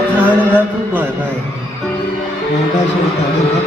ชั่วคราวนะครับเพิ่งปล่อยไปยังได้ช่วคราวนะครับ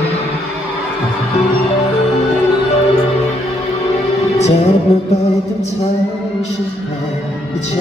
เจ็บมาไปตั้งทั้งชีวิตใจ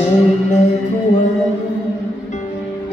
ในผวังค์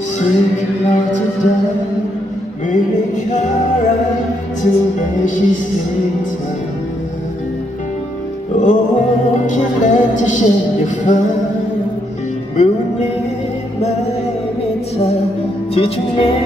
สิ่งที่เราจะได้ไม่ได้ค่าอะไรถึงไม่ใช่สิ่งเธอโอ้แค่นั้นที่ฉันอยากฟัง ที่ตรงนี้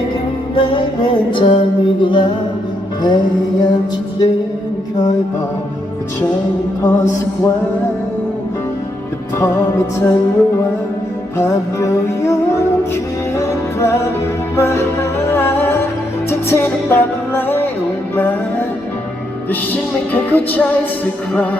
ก็ไม่เมือนจะมีแล้วพยายามจะลืมคอยบอกว่าใจมันพอสักวันแต่พอไม่ทันรู้ว่าภาพเก่ย้อนคืนกลับมาหาทั้งที่น้ำตามันไหลออกมาแต่ฉันไม่เคยเข้าใจสักครา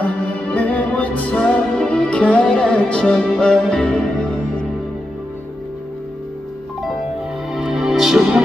แม้ว่าเธอไม่เคยได้จากไป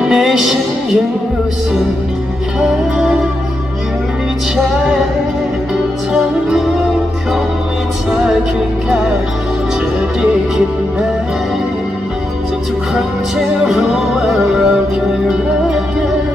จุดนี้ฉันยังรู้สึกแค่อยู่ในใจเธอไม่คงไมีเธอเคียงข้างจะดีแค่ไหนทุกครั้งที่รู้ว่าเราเคยรักกัน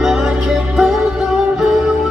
และแค่ไปต่อไม่ไหว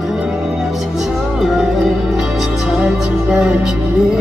พยายามสักเท่าไรสุดท้ายทำได้แค่นี้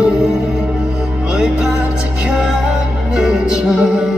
ปล่อยภาพที่ค้างในใจ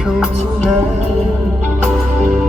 ก็คงเท่านั้น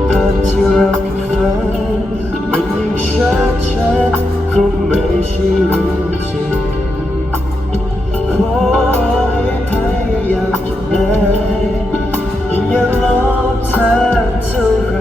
ตอนที่เราฝันมันยังชัดชัดคงไม่ใช่เรื่องจริงขอให้พยายามแค่ไหนยิ่งอยากลบเธอเท่าไร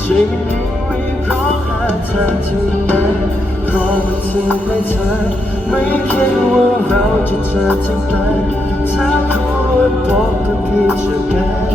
ใจมันยิ่งวิ่งร้องหาเธอเท่านั้น ราะว่าเธอไม่เธอ ไม่คิดว่าเราจะเจอที่ไหนถ้าพูดบอกกับพี่เจอกัน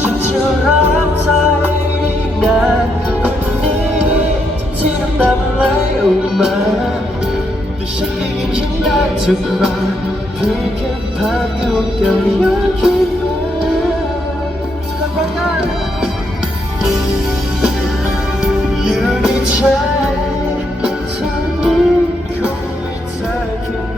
ฉันจะรักเธอได้นานวันนี้ที่น้ำตาไหลออกมาแต่ฉันก็ยังคิดได้ทุกครั้งเพียงแค่ภาพเก่าๆย้อนคิดมาสักวันนั้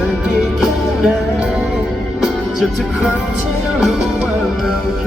วยดีแค่ไหนจนทุกครั้งที่รู้ว่าเราเค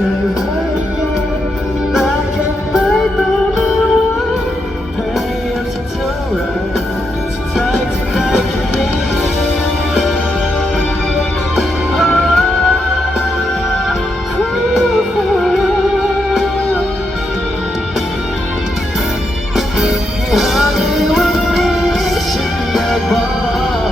ย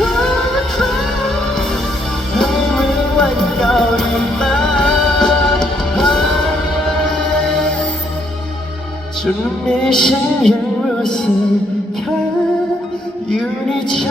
กอีกสักครั้งให้เหมือนวันเก่าด้ไหมจนในฉันยังรู้สึกแค่อยู่ในใจ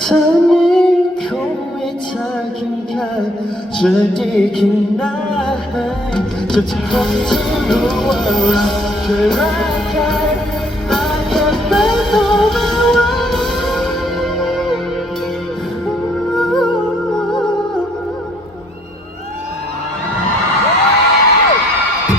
เธอนี้คงไมีเธอเคียงข้างจะดีแค่ไหนจะทุกคนที่รู้ว่า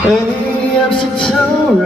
พยายามสักเท่าไร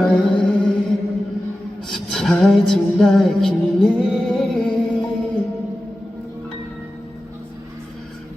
สุดท้ายทำได้แค่นี้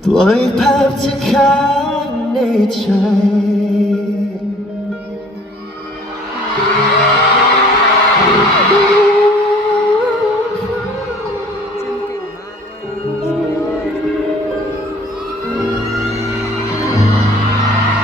ปล่อยภาพที่ค้างในใจ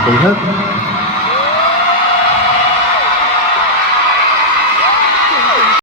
ขอบคุณครับ